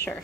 Sure.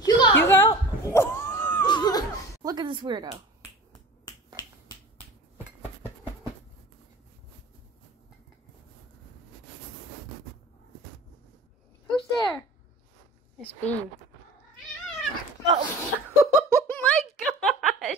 Hugo! Hugo? Look at this weirdo. Who's there? It's Bean. Oh, oh my gosh!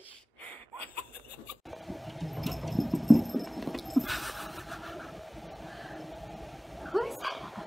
Who is that?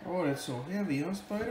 oh, that's so heavy, huh, Spider?